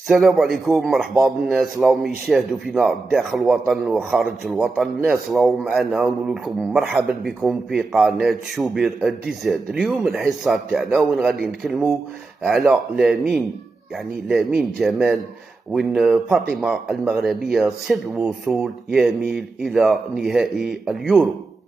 السلام عليكم مرحبا بالناس راهم يشاهدوا فينا داخل الوطن وخارج الوطن. الناس راهم معنا نقول لكم مرحبا بكم في قناة شوبير الديزاد. اليوم الحصة تاعنا وين غادي نتكلموا على لامين يعني لامين جمال وين فاطمة المغربية سر الوصول يميل إلى نهائي اليورو.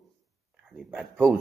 يعني بعد فوز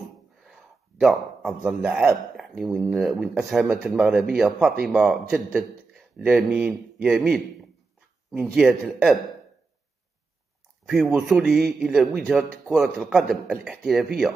دا أفضل لاعب يعني وين وين أسهمت المغربية فاطمة جدة لامين يميل من جهة الأب. في وصوله إلى وجهة كرة القدم الاحترافية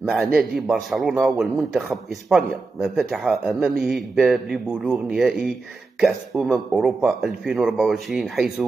مع نادي برشلونة والمنتخب إسبانيا ما فتح أمامه الباب لبلوغ نهائي كأس أمم أوروبا 2024 حيث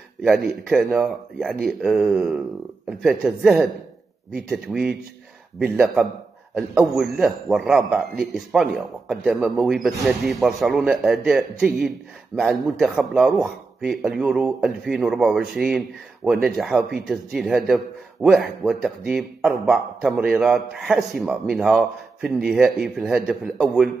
يعني كان يعني آه الفتى الذهبي بتتويج باللقب الأول له والرابع لإسبانيا وقدم موهبة نادي برشلونة أداء جيد مع المنتخب لاروخا في اليورو 2024 ونجح في تسجيل هدف واحد وتقديم أربع تمريرات حاسمة منها في النهائي في الهدف الأول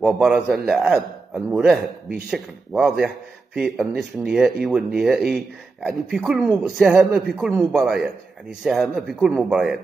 وبرز اللاعب المراهق بشكل واضح في النصف النهائي والنهائي يعني في كل. ساهم في كل مباريات يعني ساهم في كل مباريات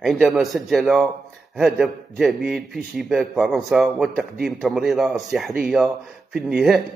عندما سجل هدف جميل في شباك فرنسا وتقديم تمريرة سحرية في النهائي.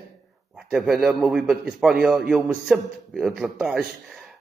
واحتفل موهبة إسبانيا يوم السبت ب 13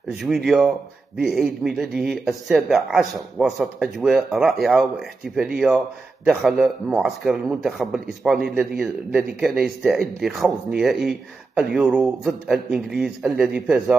جويليا بعيد ميلاده السابع عشر. وسط أجواء رائعة واحتفالية دخل معسكر المنتخب الإسباني الذي الذي كان يستعد لخوض نهائي اليورو ضد الإنجليز الذي فاز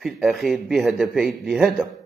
في الأخير بهدفين لهدف.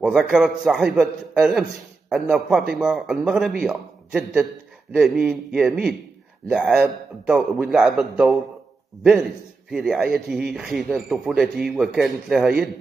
وذكرت صاحبة الأمس أن فاطمة المغربية جدة لامين يمين لعب الدور لعبت دور بارز في رعايته خلال طفولته وكانت لها يد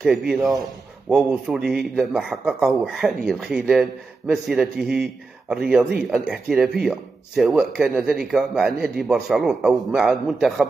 كبيرة ووصوله إلى ما حققه حاليا خلال مسيرته الرياضية الاحترافية سواء كان ذلك مع نادي برشلونة أو مع المنتخب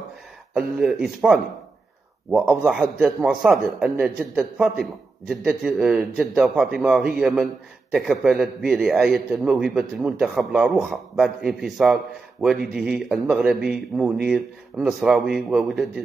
الإسباني. وأوضحت ذات مصادر أن جدة فاطمة جدة جدة فاطمة هي من تكفلت برعاية الموهبة المنتخب لاروخا بعد انفصال والده المغربي منير النصراوي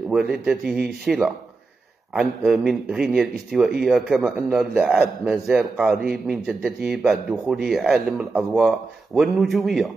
وولدته شيلا عن من غينيا الاستوائية كما أن اللاعب ما زال قريب من جدته بعد دخوله عالم الأضواء والنجومية.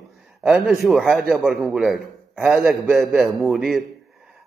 أنا شو حاجة برك نقولها لكم هذاك باباه منير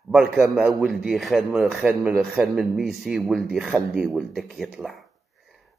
بركة مع ولدي خان من خان من ميسي ولدي خلي ولدك يطلع.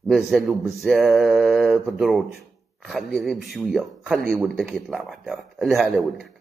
مازالو بزاف دروج خلي غير بشوية. خلي ولدك يطلع واحدة واحدة لها على ولدك.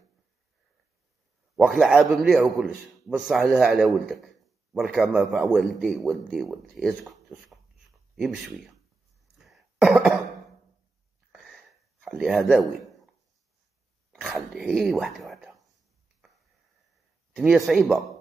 واك لعاب مليح وكلش. بصح لها على ولدك. بركا ما ولدي ولدي ولدي. اسكت اسكت اسكت. غير بشوية. خليها داوي خليه واحدة واحدة الدنيا صعيبة.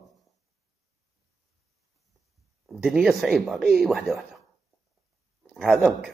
الدنيا صعيبة غير واحدة واحدة هذا ممكن.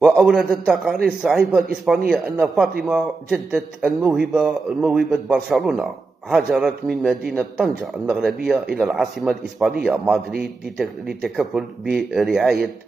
وأوردت التقارير الصحيفة الإسبانية أن فاطمة جدة الموهبة موهبة برشلونة هاجرت من مدينة طنجة المغربية إلى العاصمة الإسبانية مدريد للتكفل برعاية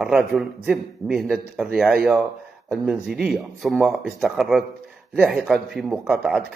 الرجل ذم مهنة الرعاية المنزلية. ثم استقرت لاحقا في مقاطعة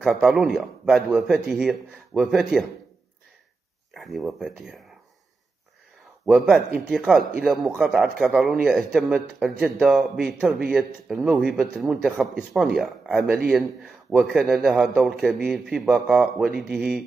كاتالونيا بعد وفاته وفاتها يعني وفاتها وبعد انتقال إلى مقاطعة كاتالونيا اهتمت الجدة بتربية موهبة المنتخب إسبانيا عمليا وكان لها دور كبير في بقاء والده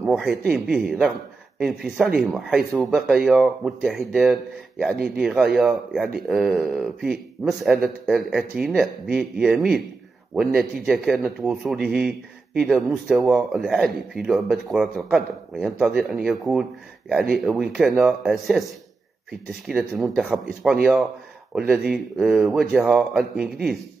محيطين به رغم انفصالهما حيث بقيا متحدان يعني لغاية يعني آه، في مسألة الاعتناء بيميل والنتيجة كانت وصوله إلى المستوى العالي في لعبة كرة القدم. وينتظر أن يكون يعني وإن كان أساسي في تشكيلة المنتخب إسبانيا والذي آه، واجه الإنجليز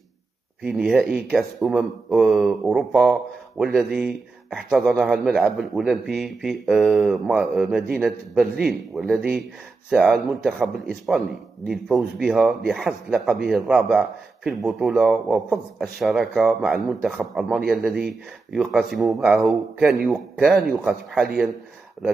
في نهائي كأس أمم آه، أوروبا والذي احتضنها الملعب الأولمبي في آه، مدينة برلين والذي سعى المنتخب الإسباني للفوز بها لحصد لقبه الرابع في البطولة وفض الشراكة مع المنتخب ألمانيا الذي يقاسم معه كان كان يقاسم حاليا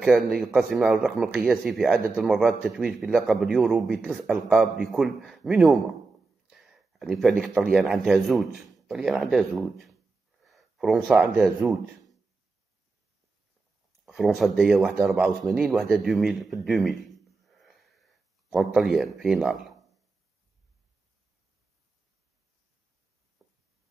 كان يقاسم معه الرقم القياسي في عدد المرات التتويج بلقب اليورو بثلاث ألقاب لكل منهما. يعني فانيك طليان عندها زوج. طليان عندها زوج. فرنسا عندها زوج. فرنسا واحدة ربعة وثمانين واحدة deux mille في ال deux mille contre طليان finale.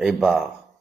عبارة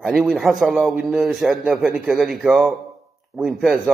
يعني وين حصل وين عندنا فاني كذلك؟ وين فاز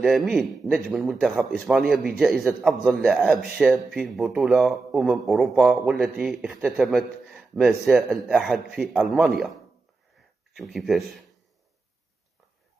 لامين نجم المنتخب إسبانيا بجائزة أفضل لاعب شاب في بطولة أمم أوروبا والتي اختتمت مساء الأحد في ألمانيا. شوف كيفاش.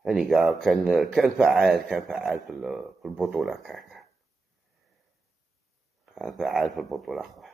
يعني كان كان فعال كان فعال في البطولة كان كان. فعال في البطولة خويا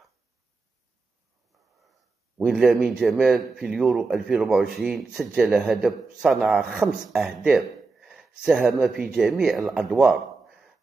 وين لامين جمال في اليورو 2024 سجل هدف صنع خمس أهداف ساهم في جميع الأدوار.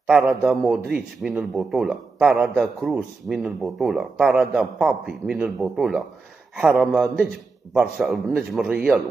طرد مودريتش من البطولة طرد كروس من البطولة طرد بابي من البطولة حرم نجم برشا نجم الريال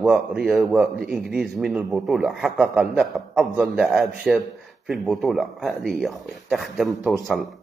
والإنجليز من البطولة حقق اللقب أفضل لاعب شاب في البطولة. هذه يا خويا تخدم توصل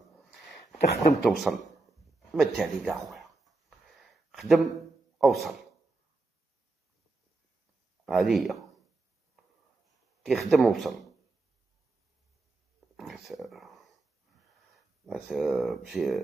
تخدم توصل. ما التالي يا خويا خدم أوصل. هذه كيخدم وصل بس بس بشي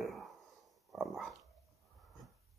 الله.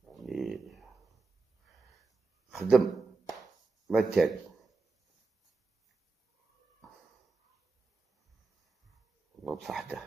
يعني خدم ما التالي؟ بصحته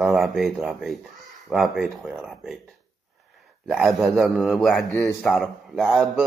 راه بعيد راه بعيد راه بعيد خويا راه بعيد لعاب هذا واحد يستعرف لعاب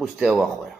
مستوى خويا.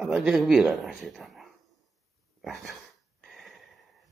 أما دي كبيرة أنا حسيت أنا.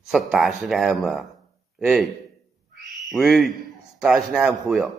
ستاش عام إي. oui. ستاش عام خويا.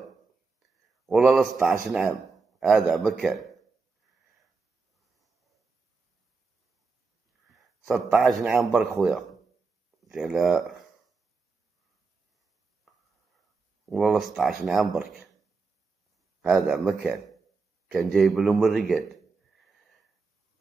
والله لا ستاش عام هذا مكان. ستاش عام برك خويا. لا والله 16 عام برك هذا مكان كان جايب لهم الرقاد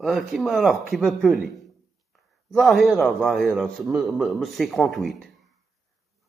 آه، كيما راه كيما بولي. ظاهرة ظاهرة من cinquante-huit.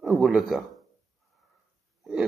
نقول لك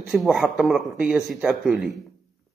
تسيبو حط رقم قياسي تاع بولي.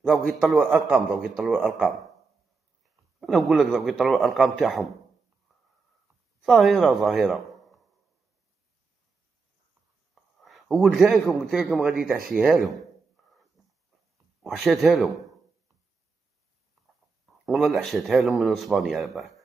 راهو كيطلعوا الأرقام راهو كيطلعوا الأرقام. أنا نقول لك راهو كيطلعوا الأرقام تاعهم. ظاهرة ظاهرة. وقلتها لكم قلت لكم غادي تعشيها لهم وحشيتها لهم والله لا حشيتها لهم من إسبانيا على بالك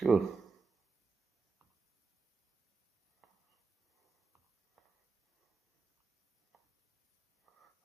شوف.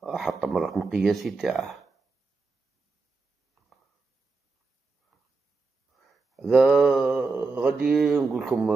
حط من رقم قياسي تاعه. هذا غادي نقول لكم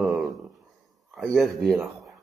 حياة كبيرة أخويا.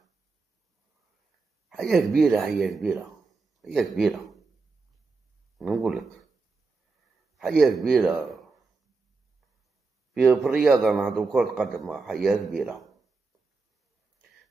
حياة كبيرة حياة كبيرة حياة كبيرة. نقول لك. حياة كبيرة. في الرياضة نهضرو كرة قدم حياة كبيرة.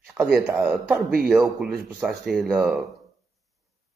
مش قضية تربية وكلش بصح لا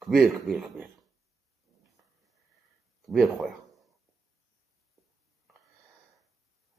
كبير كبير كبير. كبير خويا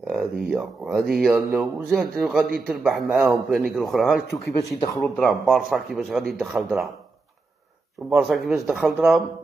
هذه هي هذه هي وزاد غادي تربح معاهم هذيك الاخرى ها شوف كيفاش يدخلوا الدراهم؟ بارسا كيفاش غادي يدخل دراهم؟ شوف بارسا كيفاش دخل دراهم؟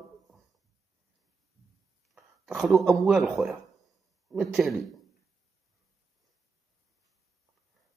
دخلوا أموال خويا بالتالي.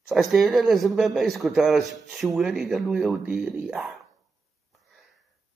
بصح لازم بابا يسكت. راه الشوالي قال له يا ودي ريح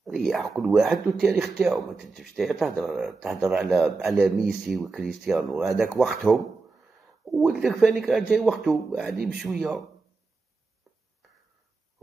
ريح كل واحد والتاريخ تاعو. ما تنجمش تهدر تهدر على على ميسي وكريستيانو. هذاك وقتهم ولدك فاني كان جاي وقته عادي بشوية.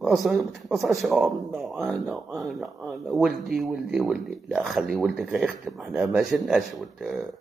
بصاش أنا أنا أنا أنا ولدي ولدي ولدي. لا خلي ولدك يخدم إحنا ما جناش ولد.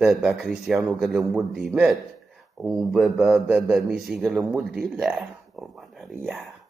بابا كريستيانو قال لهم ولدي مات. وبابا بابا ميسي قال لهم ولدي لا ريح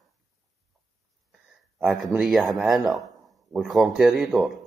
راك مريح معانا وال compteur يدور.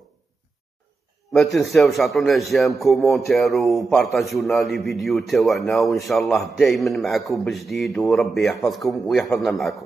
ما تنساوش عطونا j'aime commentaire وبارطاجونا les vidéos تاوعنا وإن شاء الله دائما معكم بجديد وربي يحفظكم ويحفظنا معكم.